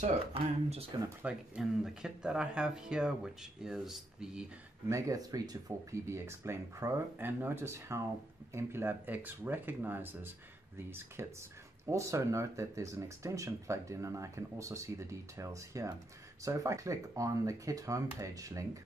So I'm just going to plug in the kit that I have here, which is the Mega 324PB Xplained Pro, and notice how MPLAB X recognizes these kits. Also note that there's an extension plugged in and I can also see the details here. So if I click on the kit homepage link,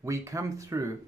we come through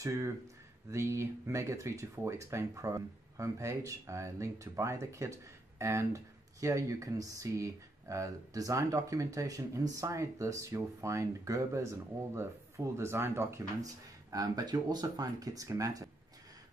to the Mega 324 Xplained Pro homepage, a link to buy the kit, and here you can see uh, design documentation. Inside this you'll find Gerbers and all the full design documents, um, but you'll also find kit schematic.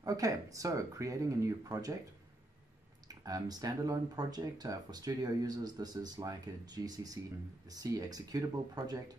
Okay, so creating a new project. Um, standalone project uh, for studio users. This is like a GCC C executable project.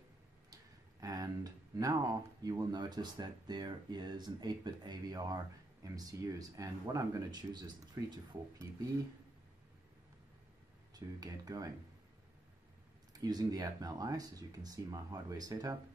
And now you will notice that there is an 8-bit AVR MCUs. And what I'm going to choose is the 324PB to get going. Using the Atmel ICE, as you can see my hardware setup,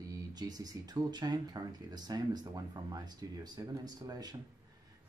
the GCC toolchain, currently the same as the one from my Studio 7 installation,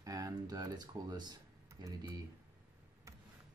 and uh, let's call this LED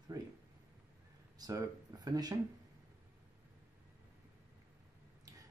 3. So finishing.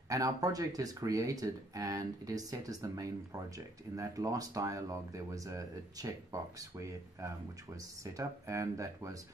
And our project is created and it is set as the main project. In that last dialog there was a, a checkbox where, um, which was set up and that was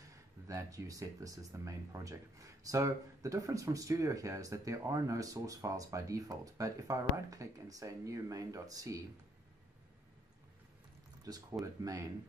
that you set this as the main project. So the difference from Studio here is that there are no source files by default, but if I right click and say new main.c, just call it main,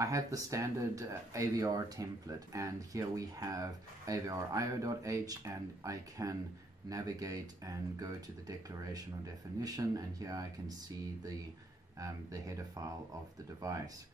I have the standard uh, AVR template and here we have avrio.h and I can navigate and go to the declaration or definition and here I can see the, um, the header file of the device.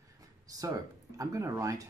So I'm going to write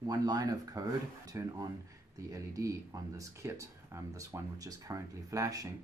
one line of code, turn on the LED on this kit, um, this one which is currently flashing.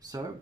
So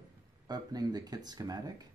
opening the kit schematic,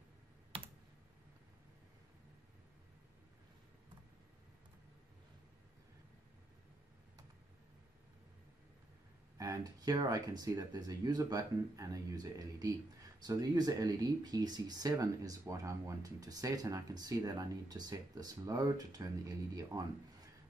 and here I can see that there's a user button and a user LED. So the user LED PC7 is what I'm wanting to set and I can see that I need to set this low to turn the LED on.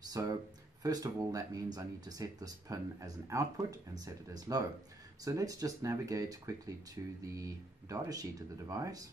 So first of all that means I need to set this pin as an output and set it as low. So let's just navigate quickly to the data sheet of the device.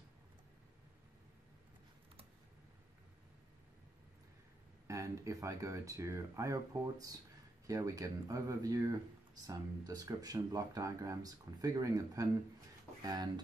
And if I go to IO ports, here we get an overview, some description, block diagrams, configuring a pin, and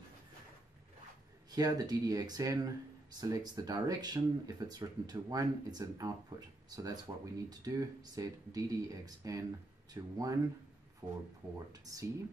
here the DDXN selects the direction. If it's written to 1, it's an output. So that's what we need to do. Set DDXN to 1 for port C.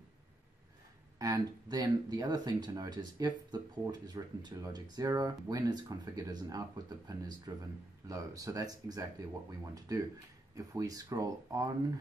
And then the other thing to note is if the port is written to logic 0, when it's configured as an output, the pin is driven low. So that's exactly what we want to do. If we scroll on,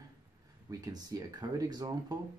we can see a code example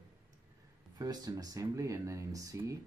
first in assembly and then in C.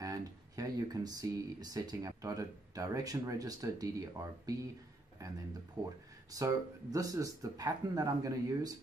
And here you can see setting up data direction register DDRB and then the port. So this is the pattern that I'm going to use.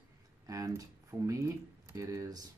And for me it is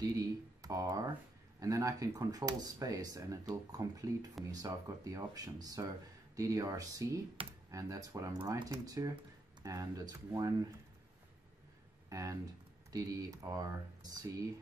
DDR and then I can control space and it'll complete for me so I've got the options so DDRC and that's what I'm writing to. And it's one and DDRC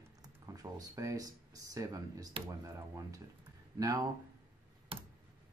control space 7 is the one that I wanted. Now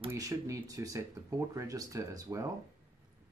we should need to set the port register as well,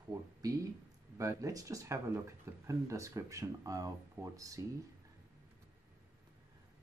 port B, but let's just have a look at the pin description of port C.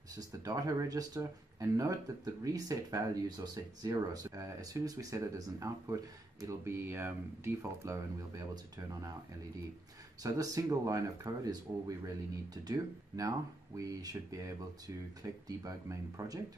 This is the data register and note that the reset values are set 0 so uh, as soon as we set it as an output it'll be um, default low and we'll be able to turn on our LED. So this single line of code is all we really need to do. Now we should be able to click debug main project.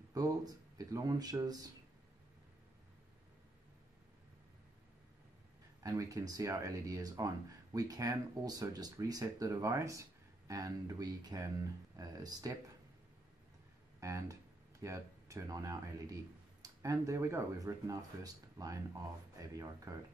It builds, it launches, and we can see our LED is on. We can also just reset the device and we can uh, step and here turn on our LED. And there we go, we've written our first line of AVR code.